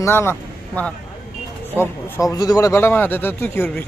না না মা সব সব যদি বলে বেটা মা তাহলে তুই কি করবি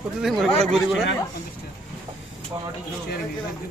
প্রতিদিন মনে করে ঘুরি করে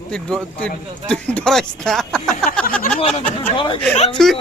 তুই তুই তুই ডরাইস না? তুই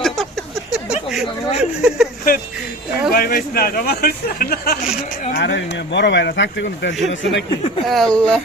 বড় ভাইরা থাকতে কোনো টেনশন আছে নাকি? আল্লাহ।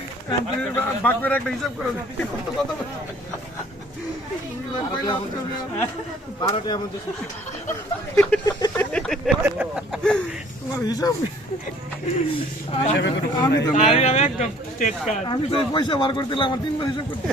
একটা হিসাব করে তোমার হিসাব? আমি। তো আমি তো পয়সা বার করতে আমার তিনবার হিসাব করতে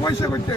পয়সা করতে।